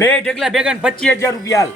બે ઢેકલા ભેગા ને પચીસ હજાર રૂપિયા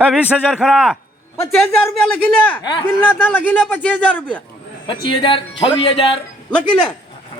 હાલ. વીસ હજાર ખરા. પચીસ હજાર રૂપિયા લખી લે હા. બિલના તા લખી લે પચીસ હજાર રૂપિયા. પચીસ હજાર છવ્વીસ હજાર. લખી લે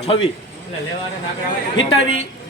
છવ્વીસ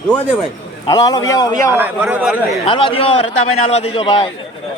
જોવા દે ભાઈ. હાલો હાલો વ્યાવો વ્યાવો. બરોબર હાલવા દો રતાભાઈ ને હાલવા દેજો ભાઈ.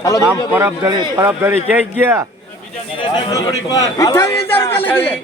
હાલો આમ પરબ ધરી પરબ ધરી ક્યાંય ગયા? હજાર રૂપિયા લખી લે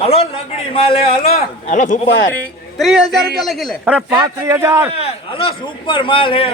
હલો લગડી માલે હલો. હાલો સુપર. ત્રીસ હજાર રૂપિયા લખી લે. અરે પાંત્રીસ હજાર. હલો સુપર માલ હે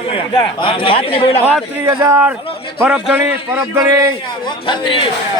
પાંત્રીસ હજાર. પરબ ધણી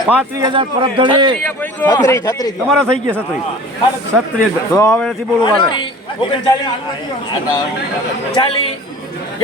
પાંત્રીસ હજાર પરબ છત્રી છત્રી તમારા થઈ ગયા છત્રી છત્રીસ. હજાર. તો હવે નથી બોલવું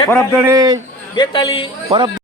પરબ પરબ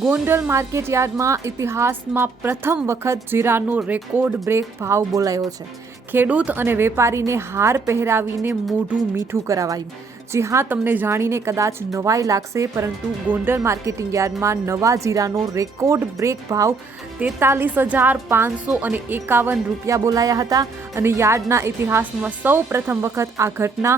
ગોંડલ માર્કેટ યાર્ડમાં ઇતિહાસમાં પ્રથમ વખત જીરાનો રેકોર્ડ બ્રેક ભાવ બોલાયો છે. ખેડૂત અને વેપારીને હાર પહેરાવીને મોઢું મીઠું કરાવાયું. જી હા, તમને જાણીને કદાચ નવાઈ લાગશે, પરંતુ ગોંડલ માર્કેટિંગ યાર્ડમાં નવા જીરાનો રેકોર્ડ બ્રેક ભાવ તેતાલીસ હજાર પાંચસો અને એકાવન રૂપિયા બોલાયા હતા અને યાર્ડના ઇતિહાસમાં સૌ પ્રથમ વખત આ ઘટના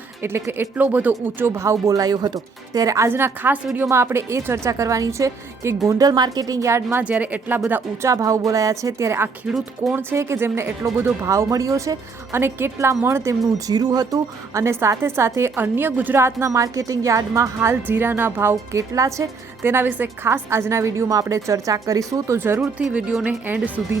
એટલે કે એટલો બધો ઊંચો ભાવ બોલાયો હતો. ત્યારે આજના ખાસ વિડીયોમાં આપણે એ ચર્ચા કરવાની છે કે ગોંડલ માર્કેટિંગ યાર્ડમાં જ્યારે એટલા બધા ઊંચા ભાવ બોલાયા છે, ત્યારે આ ખેડૂત કોણ છે કે જેમને એટલો બધો ભાવ મળ્યો છે અને કેટલા મણ તેમનું જીરું હતું અને સાથે સાથે અન્ય ગુજરાતના માર્કેટિંગ યાર્ડમાં હાલ જીરાના ભાવ કેટલા છે તેના વિશે ખાસ આજના વિડીયોમાં આપણે ચર્ચા કરીશું. તો જરૂરથી વિડીયોને એન્ડ સુધી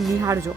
નિહાળજો.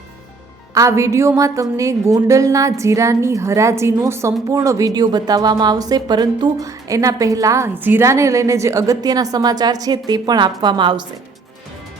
આ વિડીયોમાં તમને ગોંડલના જીરાની હરાજીનો સંપૂર્ણ વીડિયો બતાવવામાં આવશે, પરંતુ એના પહેલાં જીરાને લઈને જે અગત્યના સમાચાર છે તે પણ આપવામાં આવશે.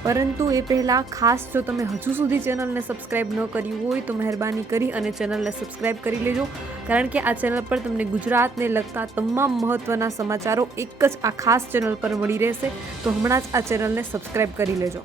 પરંતુ એ પહેલાં ખાસ જો તમે હજુ સુધી ચેનલને સબસ્ક્રાઇબ ન કર્યું હોય તો મહેરબાની કરી અને ચેનલને સબસ્ક્રાઇબ કરી લેજો. કારણ કે આ ચેનલ પર તમને ગુજરાતને લગતા તમામ મહત્ત્વના સમાચારો એક જ આ ખાસ ચેનલ પર મળી રહેશે. તો હમણાં જ આ ચેનલને સબસ્ક્રાઇબ કરી લેજો.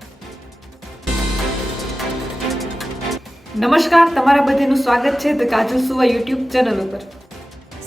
નમસ્કાર તમારા બધાનું સ્વાગત છે ધ કાજલ સુવા યુટ્યુબ ચેનલ ઉપર.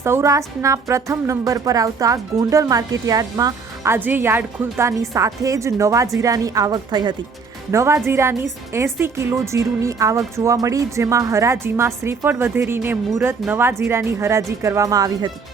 સૌરાષ્ટ્રના પ્રથમ નંબર પર આવતા ગોંડલ માર્કેટ યાર્ડમાં આજે યાર્ડ ખુલતાની સાથે જ નવા જીરાની આવક થઈ હતી. નવા જીરાની એંસી કિલો જીરુની આવક જોવા મળી, જેમાં હરાજીમાં શ્રીફળ વધેરીને મુહૂર્ત નવા જીરાની હરાજી કરવામાં આવી હતી.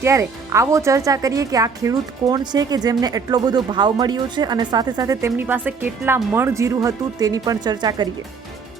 ત્યારે આવો ચર્ચા કરીએ કે આ ખેડૂત કોણ છે કે જેમને એટલો બધો ભાવ મળ્યો છે અને સાથે સાથે તેમની પાસે કેટલા મણ જીરું હતું તેની પણ ચર્ચા કરીએ.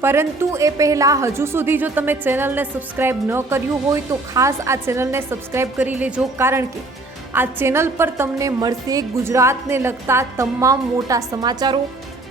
પરંતુ એ પહેલાં હજુ સુધી જો તમે ચેનલને સબસ્ક્રાઇબ ન કર્યું હોય તો ખાસ આ ચેનલને સબસ્ક્રાઇબ કરી લેજો, કારણ કે આ ચેનલ પર તમને મળશે ગુજરાતને લગતા તમામ મોટા સમાચારો,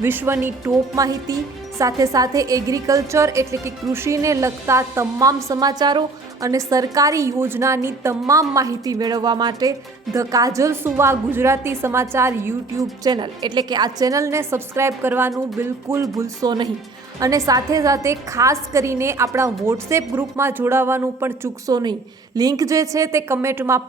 વિશ્વની ટોપ માહિતી, સાથે સાથે એગ્રીકલ્ચર એટલે કે કૃષિને લગતા તમામ સમાચારો અને સરકારી યોજનાની તમામ માહિતી મેળવવા માટે ધ કાજલ સુવા ગુજરાતી સમાચાર યુટ્યુબ ચેનલ. એટલે કે આ ચેનલને સબસ્ક્રાઇબ કરવાનું બિલકુલ ભૂલશો નહીં. અને સાથે સાથે ખાસ કરીને આપણા વોટ્સએપ ગ્રુપમાં જોડાવાનું પણ ચૂકશો નહીં. લિંક જે છે તે કમેન્ટમાં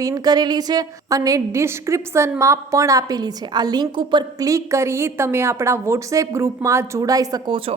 પિન કરેલી છે અને ડિસ્ક્રિપ્શનમાં પણ આપેલી છે. આ લિંક ઉપર ક્લિક કરી તમે આપણા વોટ્સએપ ગ્રુપમાં જોડાઈ શકો છો.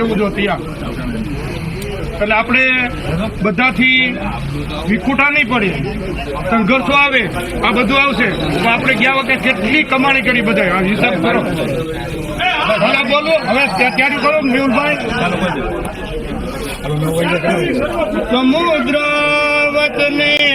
જો એટલે આપણે બધાથી વિખુટા નહીં પડીએ. સંઘર્ષો આવે, આ બધું આવશે. આપણે ગયા વખતે કેટલી કમાણી કરી બધા હિસાબ કરો. હવે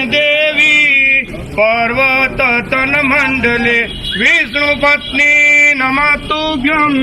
દેવી પર્વત તન મંડલે વિષ્ણુ પત્ની નમાતુભ્યમ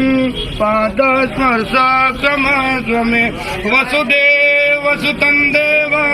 પાદ સ્પર્શમે વસુદેવ વસુતન દેવં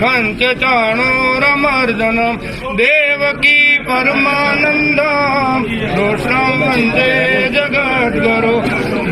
કંચ ચાણોરમર્દનમ દેવકી પરમાનંદ કૃષ્ણ વંદે જગદ્ગુરુ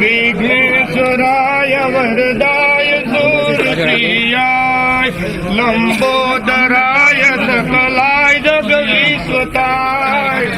વિઘ્નેશ્વરાય વરદાય સૂર્યપ્રિયાય લંબોદરાય સકલાય જગવિશ્વતાય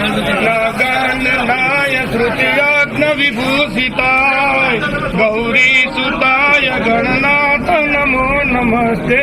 ગગનનાય શ્રુતિયજ્ઞ વિભૂષિતાય नमस्ते।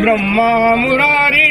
ब्रह्मा मुरारी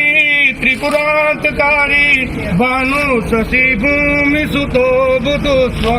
त्रिपुरांतकारी भानु शशि भूमि सुतो बुधु स्व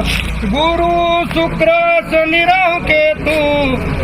गुरु शुक्र निरव केतु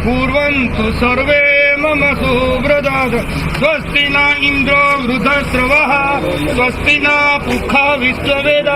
कुर्वन्तु सर्वे શનિ રાહુ કેતુ પૂર્વંતુ સર્વે મમ સુવ્રજાત સ્વસ્તિ ન ઇન્દ્રો વૃધસ્રવઃ સ્વસ્તિ ન પુખા વિશ્વવેદઃ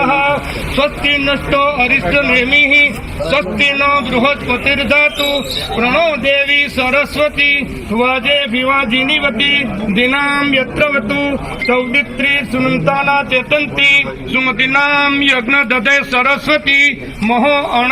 સ્વસ્તિ નષ્ટો અરિષ્ટનેમિઃ સ્વસ્તિ ન બૃહસ્પતિર્ધાતુ પ્રણો દેવી સરસ્વતી વાજે ભિવાજીનિવતી દિનામ યત્રવતુ સૌદિત્રી સુનંતાના ચેતંતી સુમતિનામ યજ્ઞ દધે સરસ્વતી મહો અણ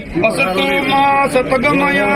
સરસ્વતી પ્રત્યયતી કેતુના ધિયો વિશ્વા વિરાજતી અસતો માં સતગમય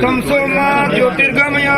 તમસોમાં જ્યોતિર્ગમય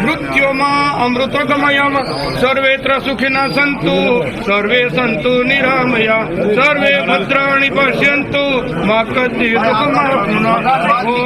મૃત્યોમાં અમૃતગમય સર્વેત્ર સુખિના સંતુ સર્વે સંતુ નિરામય સર્વે ભદ્રાણી પશ્યંતુ મા કચ્ચિ ઓમ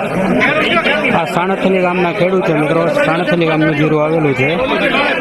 સાણથલી ગામના ખેડૂત છે મિત્રો સાણથલી ગામનું જીરું આવેલું છે.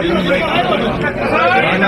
ત્રિપળ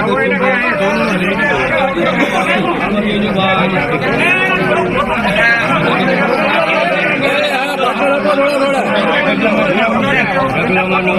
વધારો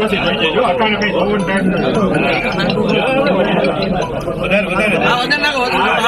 પછી ત્રિપળ વધારો પછી બે મિનિટ પેલા હનુમાન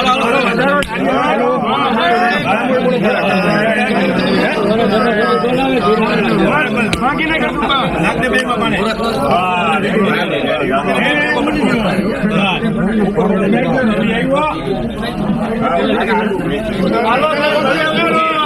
દાદા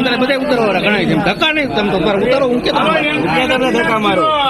કઈ બધા ઉતારો વાળા ઘણા ધક્કા નહીં તમે તો ઉતારો હું કે ધક્કા મારો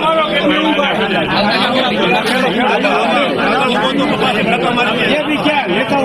વાત એવી કરો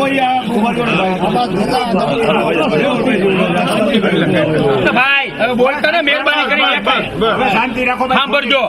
ભાઈ હવે બોલતા ને મહેરબાની કરી એક ભાઈ. શાંતિ રાખો સાંભળજો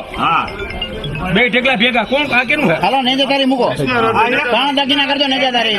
બે ઢેકલા ભેગા કોણ આ કેનું છે હાલો નેજાદારી મૂકો ત્રણ દાગીના કરજો નેજાદારી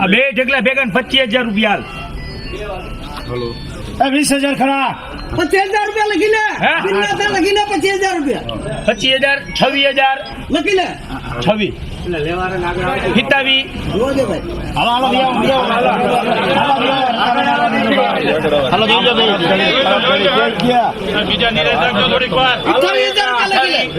આ બે ઢેકલા ભેગા ને પચીસ હજાર રૂપિયા હાલ. વીસ હજાર ખરા. પચીસ હજાર રૂપિયા લખી લે? લખી લે પચીસ હજાર રૂપિયા. પચીસ હજાર છવ્વીસ હજાર. લખી લે છવ્વીસ. હિતાવી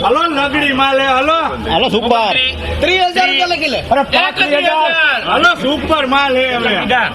હાલો રૂપિયા લખી લે હલો હલો સુપર ત્રીસ હજાર લખી લે અરે પાંત્રીસ હજાર હલો સુપર હવે હજાર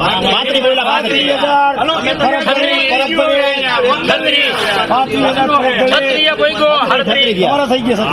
હલો છત્રીસ છત્રીસ છત્રીસ હડત્રીસ તમારા થઈ ગયા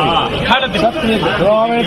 છત્રીસ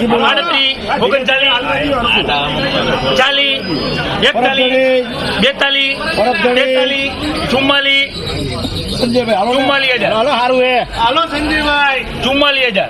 આડત્રીસ ઓગણચાલીસ ચાલીસ એકતાલીસ બેતાલીસ તેતાલીસ ચુમ્માલીસ ચુમ્માલીસ હજાર. હાલો સારું હે. હાલો સંજયભાઈ. ચુમ્માલીસ હજાર.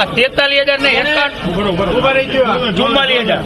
આ તેતાલીસ હજાર ને એકાવન ચુમ્માલીસ હજાર.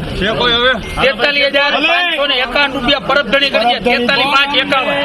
તેતાલીસ હજાર પાંચસો ને એકાવન રૂપિયા પરત ધણી કરી છે. તેતાલીસ પાંચ એકાવન.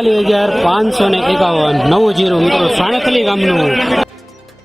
તેતાલીસ હજાર પાંચસો ને એકાવન. નવું જીરું મિત્રો સાણકલી ગામનું.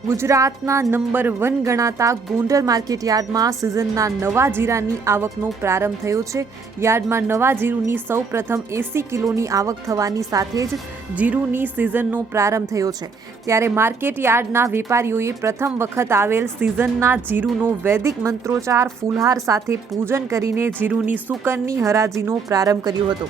ગુજરાતના નંબર વન ગણાતા ગોંડલ માર્કેટ યાર્ડમાં સિઝનના નવા જીરાની આવકનો પ્રારંભ થયો છે. યાર્ડમાં નવા જીરુની સૌ પ્રથમ એંસી કિલોની આવક થવાની સાથે જ જીરુની સિઝનનો પ્રારંભ થયો છે. ત્યારે માર્કેટ યાર્ડના વેપારીઓએ પ્રથમ વખત આવેલ સિઝનના જીરુનો વૈદિક મંત્રોચ્ચાર ફુલહાર સાથે પૂજન કરીને જીરુની સુકનની હરાજીનો પ્રારંભ કર્યો હતો.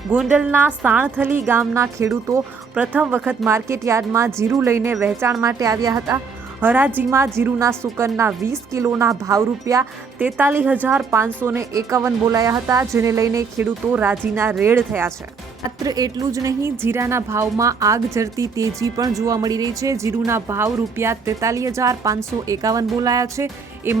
ગોંડલના સાણથલી ગામના ખેડૂતો પ્રથમ વખત માર્કેટ યાર્ડમાં જીરું લઈને વહેંચાણ માટે આવ્યા હતા. હરાજીમાં જીરુના સુકનના વીસ કિલોના ભાવ રૂપિયા તેતાલીસ હજાર પાંચસો એકાવન બોલાયા હતા, જેને લઈને ખેડૂતો રાજીના રેડ થયા છે. માત્ર એટલું જ નહીં, જીરાના ભાવમાં આગ ઝરતી તેજી પણ જોવા મળી રહી છે. જીરુના ભાવ રૂપિયા તેતાલીસ હજાર પાંચસો એકાવન બોલાયા છે. એ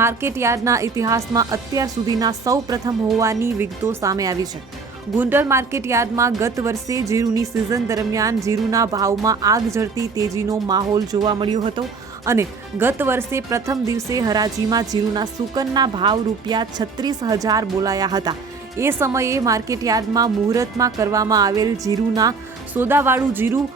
માર્કેટ યાર્ડના ઇતિહાસમાં અત્યાર સુધીના સૌ પ્રથમ હોવાની વિગતો સામે આવી છે. ગોંડલ માર્કેટ યાર્ડમાં ગત વર્ષે જીરુની સિઝન દરમિયાન જીરુના ભાવમાં આગ ઝરતી તેજીનો માહોલ જોવા મળ્યો હતો અને ગત વર્ષે પ્રથમ દિવસે હરાજીમાં જીરુના સુકનના ભાવ રૂપિયા છત્રીસ હજાર બોલાયા હતા. એ સમયે માર્કેટ યાર્ડમાં મુહૂર્તમાં કરવામાં આવેલ જીરુના સોદાવાળું જીરું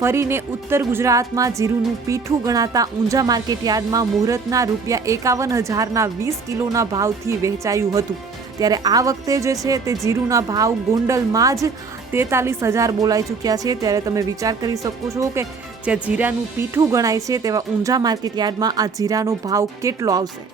ફરીને ઉત્તર ગુજરાતમાં જીરુનું પીઠું ગણાતા ઊંઝા માર્કેટ યાર્ડમાં મુહૂર્તના રૂપિયા એકાવન હજારના વીસ કિલોના ભાવથી વહેંચાયું હતું. ત્યારે આ વખતે જે છે તે જીરુના ભાવ ગોંડલમાં જ તેતાલીસ હજાર બોલાઈ ચૂક્યા છે. ત્યારે તમે વિચાર કરી શકો છો કે જ્યાં જીરાનું પીઠું ગણાય છે તેવા ઊંઝા માર્કેટ યાર્ડમાં આ જીરાનો ભાવ કેટલો આવશે?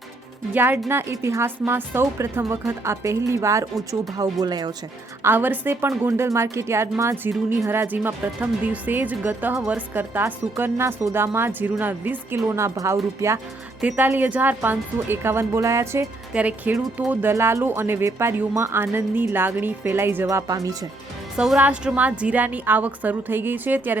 યાર્ડના ઇતિહાસમાં સૌ પ્રથમ વખત આ પહેલી વાર ઊંચો ભાવ બોલાયો છે. આ વર્ષે પણ ગોંડલ માર્કેટ યાર્ડમાં જીરુની હરાજીમાં પ્રથમ દિવસે જ ગત વર્ષ કરતાં સુકનના સોદામાં જીરુના વીસ કિલોના ભાવ રૂપિયા તેતાલીસ હજાર પાંચસો એકાવન બોલાયા છે. ત્યારે ખેડૂતો, દલાલો અને વેપારીઓમાં આનંદની લાગણી ફેલાઈ જવા પામી છે. સૌરાષ્ટ્રમાં જીરાની આવક શરૂ થઈ ગઈ છે. ત્યારે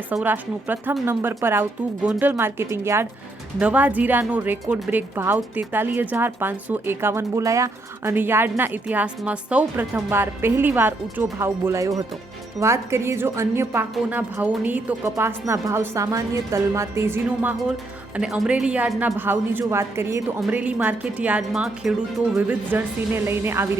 સૌરાષ્ટ્રનું પ્રથમ નંબર પર આવતું ગોંડલ માર્કેટિંગ યાર્ડ નવા જીરાનો રેકોર્ડ બ્રેક ભાવ તેતાલીસ હજાર પાંચસો એકાવન બોલાયા અને યાર્ડના ઇતિહાસમાં સૌ પ્રથમવાર પહેલીવાર ઊંચો ભાવ બોલાયો હતો. વાત કરીએ જો અન્ય પાકોના ભાવોની, તો કપાસના ભાવ સામાન્ય તલમાં તેજીનો માહોલ અને અમરેલી યાર્ડના ભાવની જો વાત કરીએ, તો અમરેલી માર્કેટ યાર્ડમાં ખેડૂતો વિવિધ જણસીને લઈને આવી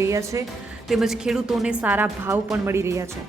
રહ્યા છે, તેમજ ખેડૂતોને સારા ભાવ પણ મળી રહ્યા છે.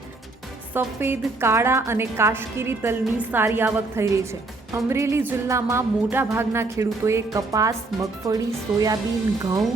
સફેદ, કાળા અને કાશ્મીરી તલની સારી આવક થઈ રહી છે. અમરેલી જિલ્લામાં મોટા ભાગના ખેડૂતોએ કપાસ, મગફળી, સોયાબીન, ઘઉં,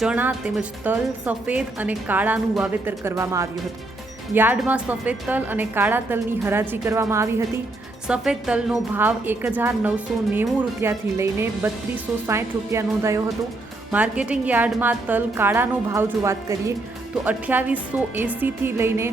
ચણા તેમજ તલ, સફેદ અને કાળાનું વાવેતર કરવામાં આવ્યું હતું. યાર્ડમાં સફેદ તલ અને કાળા તલની હરાજી કરવામાં આવી હતી. સફેદ તલનો ભાવ એક હજાર નવસો નેવું રૂપિયાથી લઈને બત્રીસો સાઠ રૂપિયા નોંધાયો હતો. માર્કેટિંગ યાર્ડમાં તલ કાળાનો ભાવ જો વાત કરીએ, તો અઠ્યાવીસો એંસીથી લઈને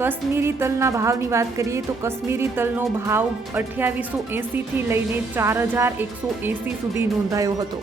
કશ્મીરી તલના ભાવની વાત કરીએ તો કશ્મીરી તલનો ભાવ અઠ્યાવીસો એંસીથી લઈને ચાર હજાર એકસો એંસી સુધી નોંધાયો હતો.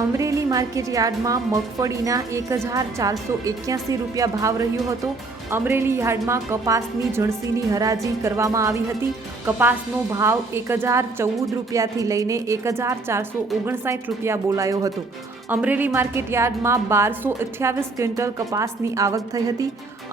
અમરેલી માર્કેટ યાર્ડમાં મગફળીના એક હજાર ચારસો એક્યાસી રૂપિયા ભાવ રહ્યો હતો. અમરેલી યાર્ડમાં કપાસની જણસીની હરાજી કરવામાં આવી હતી. કપાસનો ભાવ એક હજાર ચૌદ રૂપિયાથી લઈને એક હજાર ચારસો ઓગણસાઠ રૂપિયા બોલાયો હતો. અમરેલી માર્કેટ યાર્ડમાં બારસો અઠ્યાવીસ ક્વિન્ટલ કપાસની આવક થઈ હતી.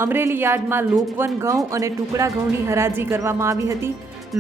અમરેલી યાર્ડમાં લોકવન ઘઉં અને ટુકડા ઘઉંની હરાજી કરવામાં આવી હતી.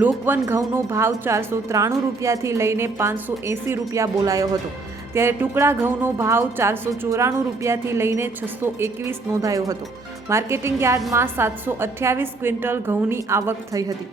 લોકવન ઘઉંનો ભાવ ચારસો ત્રાણું રૂપિયાથી લઈને પાંચસો એંસી રૂપિયા બોલાયો હતો. ત્યારે ટુકડા ઘઉંનો ભાવ ચારસો ચોરાણું રૂપિયાથી લઈને છસો એકવીસ નોંધાયો હતો. માર્કેટિંગ યાર્ડમાં સાતસો અઠ્યાવીસ ક્વિન્ટલ ઘઉંની આવક થઈ હતી.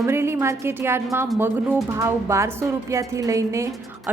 અમરેલી માર્કેટ યાર્ડમાં મગનો ભાવ બારસો રૂપિયાથી લઈને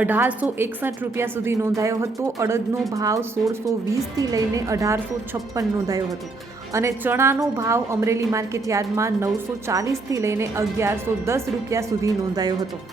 અઢારસો એકસઠ રૂપિયા સુધી નોંધાયો હતો. અડદનો ભાવ સોળસો વીસથી લઈને અઢારસો છપ્પન નોંધાયો હતો. અને ચણાનો ભાવ અમરેલી માર્કેટ યાર્ડમાં નવસો ચાલીસથી લઈને અગિયારસો દસ રૂપિયા સુધી નોંધાયો હતો.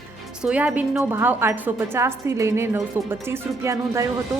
સોયાબીનનો ભાવ આઠસો પચાસથી લઈને નવસો પચીસ રૂપિયા નોંધાયો હતો.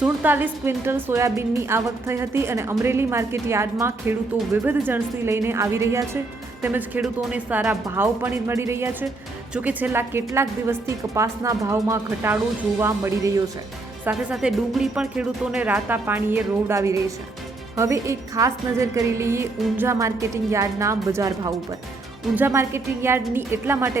સુડતાલીસ ક્વિન્ટલ સોયાબીનની આવક થઈ હતી અને અમરેલી માર્કેટ યાર્ડમાં ખેડૂતો વિવિધ જણસી લઈને આવી રહ્યા છે. તેમજ ખેડૂતોને સારા ભાવ પણ મળી રહ્યા છે. જોકે છેલ્લા કેટલાક દિવસથી કપાસના ભાવમાં ઘટાડો જોવા મળી રહ્યો છે. સાથે સાથે ડુંગળી પણ ખેડૂતોને રાતા પાણીએ રોવડાવી રહી છે. હવે એક ખાસ નજર કરી લઈએ ઊંઝા માર્કેટિંગ યાર્ડના બજાર ભાવ ઉપર. ઊંઝા માર્કેટિંગ યાર્ડની એટલા માટે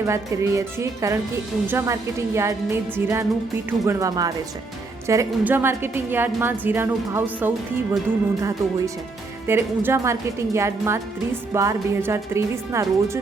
વાત કરી રહ્યા છીએ, કારણ કે ઊંઝા માર્કેટિંગ યાર્ડને જીરાનું પીઠું ગણવામાં આવે છે. જ્યારે ઊંઝા માર્કેટિંગ યાર્ડમાં જીરાનો ભાવ સૌથી વધુ નોંધાતો હોય છે. ત્યારે ઊંઝા માર્કેટિંગ યાર્ડમાં ત્રીસ બાર બે હજાર ત્રેવીસના રોજ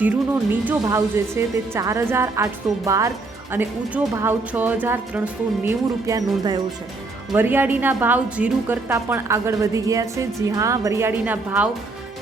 જીરુનો નીચો ભાવ જે છે તે ચાર હજાર આઠસો બાર અને ઊંચો ભાવ છ હજાર ત્રણસો નેવું રૂપિયા નોંધાયો છે. વરિયાળીના ભાવ જીરું કરતાં પણ આગળ વધી ગયા છે. જી હા, વરિયાળીના ભાવ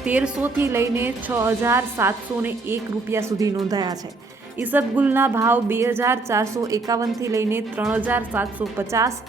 તેરસોથી લઈને છ હજાર સાતસો ને એક રૂપિયા સુધી નોંધાયા છે. ઈસબગુલના ભાવ બે હજાર ચારસો એકાવનથી લઈને ત્રણ હજાર સાતસો પચાસ,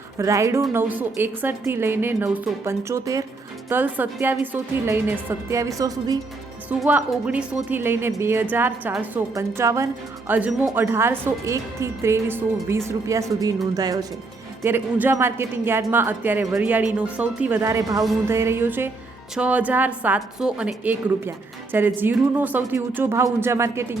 રાયડો નવસો એકસઠથી લઈને નવસો પંચોતેર, તલ સત્યાવીસોથી લઈને સત્યાવીસો સુધી, સુવા ઓગણીસોથી લઈને બે હજાર ચારસો પંચાવન, અજમો અઢારસો એકથી ત્રેવીસો વીસ રૂપિયા સુધી નોંધાયો છે. ત્યારે ઊંઝા માર્કેટિંગ યાર્ડમાં અત્યારે વરિયાળીનો સૌથી વધારે ભાવ નોંધાઈ રહ્યો છે. છ હજાર સાતસો અને એક રૂપિયા. જ્યારે જીરુનો સૌથી ઊંચો ભાવ ઊંઝા માર્કેટિંગ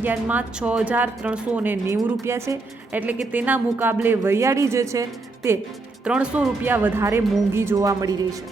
યાર્ડમાં છ હજાર ત્રણસો અને નેવું રૂપિયા છે. એટલે કે તેના મુકાબલે વૈયાળી જે છે તે ત્રણસો રૂપિયા વધારે મોંઘી જોવા મળી રહી છે.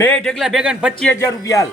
બે ઢેકલા ભેગા પચીસ હજાર રૂપિયા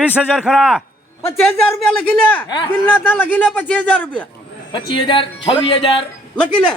વીસ હજાર ખરા. પચીસ હજાર રૂપિયા લખી લે. બિલ ના લખી લે પચીસ હજાર રૂપિયા. પચીસ હજાર છવ્વીસ હજાર. લખી લે.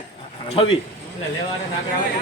છવ્વીસ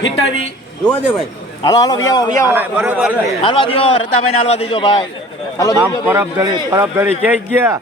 હિતાવી. જોવા દે ભાઈ. હાલો હાલો વિયાવો વિયાવો. બરોબર હાલવા દો રતાભાઈ હાલવા દેજો ભાઈ. હાલો આમ પરબ ગળી પરબ ગળી ક્યાંય ગયા?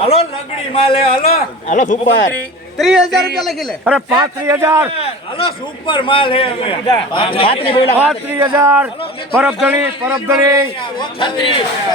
હાલો લગડી માલે હાલો. હાલો સુપર. ત્રીસ હજાર રૂપિયા લખી લે. અરે પાંત્રીસ હજાર. હાલો સુપર માલ હે પાંત્રીસ હજાર. પરબ ધણી પરબ ધણી.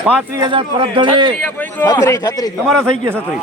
પાંત્રીસ હજાર પરબ ધણી. છત્રી છત્રી તમારા થઈ ગયા છત્રી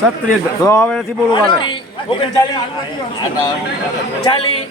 છત્રી તો હવે નથી બોલવું મારે ઓગણચાલીસ ચાલીસ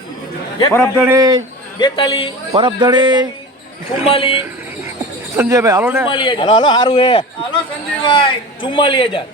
પરબ ધણી. બેતાલીસ પરબ ધણી. ચુમ્માલીસ સંજયભાઈ હાલો ને. હાલો હાલો સારું હે. હાલો સંજયભાઈ. ચુમ્માલી હજાર.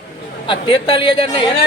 આ તેતાલીસ હજાર ને એને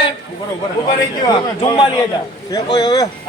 ચુમ્માલીસ હજાર.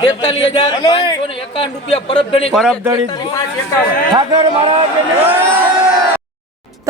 તેતાલીસ હજાર પાંચસો ને એકાવન રૂપિયા પરબ ધણી પરબ ધણી ઠાકર મહારાજ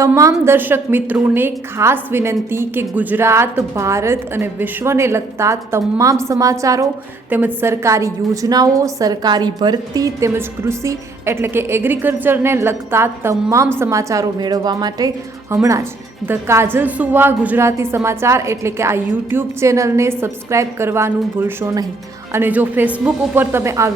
તમામ દર્શક મિત્રોને ખાસ વિનંતી કે ગુજરાત, ભારત અને વિશ્વને લગતા તમામ સમાચારો તેમજ સરકારી યોજનાઓ, સરકારી ભરતી તેમજ કૃષિ એટલે કે એગ્રીકલ્ચરને લગતા તમામ સમાચારો મેળવવા માટે હમણાં જ ધ કાજલ સુવા ગુજરાતી સમાચાર એટલે કે આ યુટ્યુબ ચેનલને સબસ્ક્રાઇબ કરવાનું ભૂલશો નહીં. અને જો ફેસબુક ઉપર તમે આ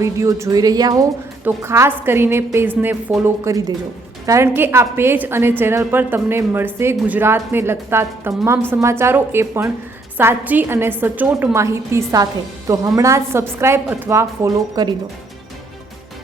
વીડિયો જોઈ રહ્યા હો, તો ખાસ કરીને પેજને ફોલો કરી દેજો. કારણ કે આ પેજ અને ચેનલ પર તમને મળશે ગુજરાતને લગતા તમામ સમાચારો એ પણ સાચી અને સચોટ માહિતી સાથે. તો હમણાં જ સબસ્ક્રાઇબ અથવા ફોલો કરી દો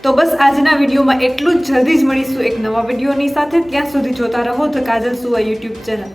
તો બસ આજના વિડીયોમાં એટલું જ. જલ્દી જ મળીશું એક નવા વિડીયોની સાથે. ત્યાં સુધી જોતા રહો ધ કાજલ સુવા યુટ્યુબ ચેનલ.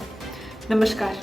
નમસ્કાર.